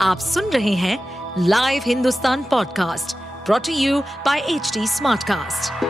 आप सुन रहे हैं live Hindustan podcast brought to you by H smartcast.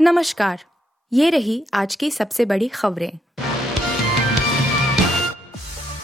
नमस्कार, ये रही आज की सबसे बड़ी खबरें।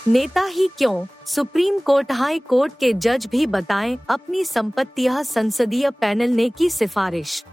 नेता ही क्यों? सुप्रीम कोर्ट, हाई कोर्ट के जज भी बताएँ अपनी संपत्तियाँ संसदीय पैनल ने की सिफारिश।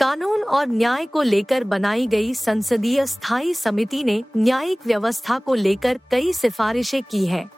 कानून और न्याय को लेकर बनाई गई संसदीय स्थायी समिति ने न्यायिक व्यवस्था को लेकर कई सिफारिशें की हैं।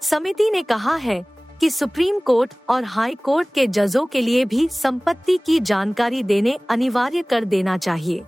समिति ने कहा है कि सुप्रीम कोर्ट और हाई कोर्ट के जजों के लिए भी संपत्ति की जानकारी देने अनिवार्य कर देना चाहिए।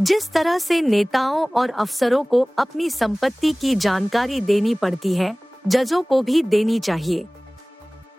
जिस तरह से नेताओं और अफसरों को अपनी संपत्ति की जानकारी देनी पड़ती है, जजों को भी देनी चाहिए।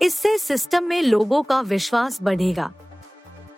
इससे सिस्टम में लोगों का विश्वास बढ़ेगा।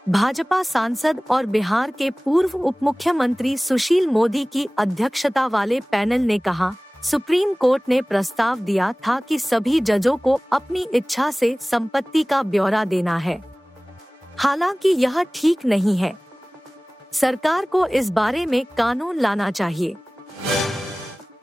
भाजपा सांसद और बिहार के पूर्व उप मुख्यमंत्री सुशील मोदी की अध्यक्षता वाले पैनल ने कहा, सुप्रीम कोर्ट ने प्रस्ताव दिया था कि सभी जजों को अपनी इच्छा से संपत्ति का ब्यौरा देना है। हालाँकि यह ठीक नहीं है। सरकार को इस बारे में कानून लाना चाहिए।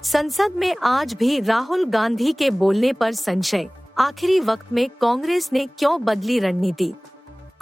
संसद में आज भी राहुल गांधी के बोलने पर संशय। आखिरी वक्त में कांग्रेस ने क्यों बदली रणनीति?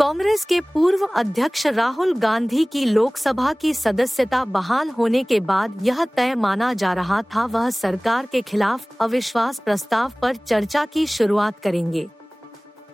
कांग्रेस के पूर्व अध्यक्ष राहुल गांधी की लोकसभा की सदस्यता बहाल होने के बाद यह तय माना जा रहा था वह सरकार के खिलाफ अविश्वास प्रस्ताव पर चर्चा की शुरुआत करेंगे।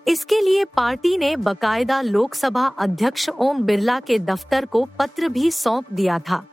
इसके लिए पार्टी ने बकायदा लोकसभा अध्यक्ष ओम बिरला के दफ्तर को पत्र भी सौंप दिया था।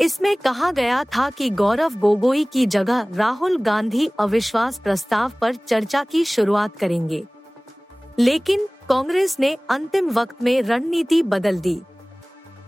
इसमें कहा गया था कि गौरव गोगोई की जगह राहुल गांधी अविश्वास प्रस्ताव पर चर्चा की शुरुआत करेंगे। लेकिन कांग्रेस ने अंतिम वक्त में रणनीति बदल दी।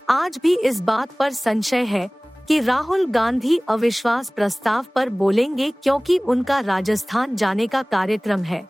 आज भी इस बात पर संशय है कि राहुल गांधी अविश्वास प्रस्ताव पर बोलेंगे क्योंकि उनका राजस्थान जाने का कार्यक्रम है।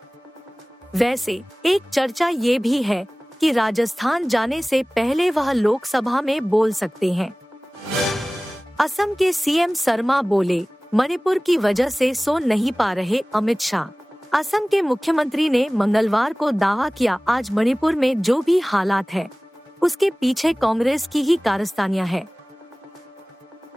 वैसे, एक चर्चा ये भी है कि राजस्थान जाने से पहले वह लोकसभा में बोल सकते हैं। असम के सीएम शर्मा बोले, मणिपुर की वजह से सो नहीं पा रहे अमित शाह। असम के मुख्यमंत्री ने मंगलवार को दावा किया, आज मणिपुर में जो भी हालात है, उसके पीछे कांग्रेस की ही कारस्तानियाँ है।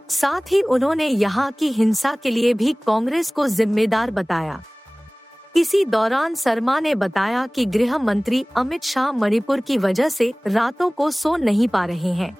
साथ ही उन्होंने यहाँ की हिंसा के लिए भी कांग्रेस को जिम्मेदार बताया। इसी दौरान शर्मा ने बताया कि गृह मंत्री अमित शाह मणिपुर की वजह से रातों को सो नहीं पा रहे हैं।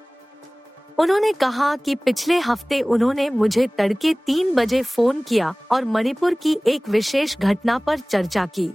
उन्होंने कहा कि पिछले हफ़्ते उन्होंने मुझे तड़के तीन बजे फ़ोन किया और मणिपुर की एक विशेष घटना पर चर्चा की।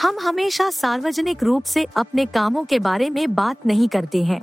हम हमेशा सार्वजनिक रूप से अपने कामों के बारे में बात नहीं करते हैं।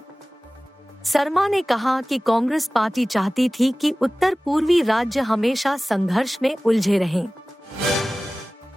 शर्मा ने कहा कि कांग्रेस पार्टी चाहती थी कि उत्तर पूर्वी राज्य हमेशा संघर्ष में उलझे रहें।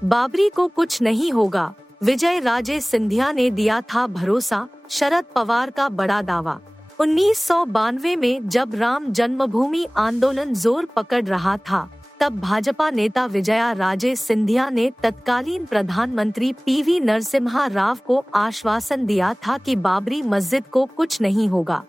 बाबरी को कुछ नहीं होगा, विजय राजे सिंधिया ने दिया था भरोसा, शरद पवार का बड़ा दावा। उन्नीस सौ बानवे में जब राम जन्मभूमि आंदोलन ज़ोर पकड़ रहा था, तब भाजपा नेता विजया राजे सिंधिया ने तत्कालीन प्रधानमंत्री पीवी नरसिम्हा राव को आश्वासन दिया था कि बाबरी मस्जिद को कुछ नहीं होगा।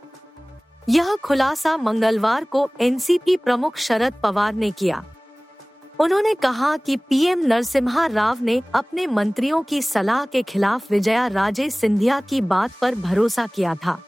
यह खुलासा मंगलवार को एनसीपी प्रमुख शरद पवार ने किया। उन्होंने कहा कि पीएम नरसिम्हा राव ने अपने मंत्रियों की सलाह के खिलाफ विजया राजे सिंधिया की बात पर भरोसा किया था।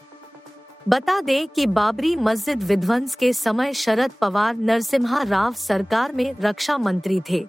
बता दें कि बाबरी मस्जिद विध्वंस के समय शरद पवार नरसिम्हा राव सरकार में रक्षा मंत्री थे।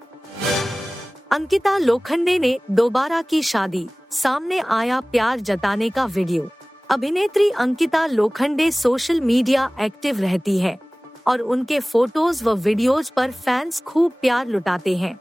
अंकिता लोखंडे ने दोबारा की शादी। सामने आया प्यार जताने का वीडियो। अभिनेत्री Ankita Lokhande social media active रहती है और उनके फ़ोटोज़ व वीडियोज़ पर फैंस खूब प्यार लुटाते हैं।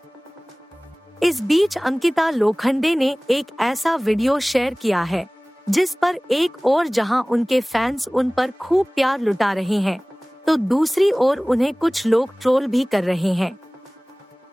इस बीच अंकिता लोखंडे ने एक ऐसा वीडियो शेयर किया है जिस पर एक और जहाँ उनके फैंस उन पर खूब प्यार लुटा रहे हैं तो दूसरी ओर उन्हें कुछ लोग ट्रोल भी कर रहे हैं।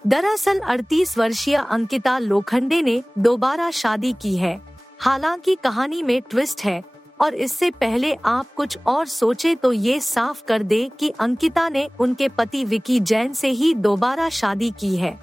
दरअसल 38 वर्षीय अंकिता लोखंडे ने दोबारा शादी की है। हालाँकि कहानी में ट्विस्ट है, और इससे पहले आप कुछ और सोचे तो ये साफ़ कर दे कि अंकिता ने उनके पति विकी जैन से ही दोबारा शादी की है।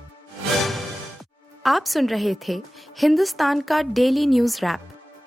आप सुन रहे थे हिंदुस्तान का डेली न्यूज़ रैप।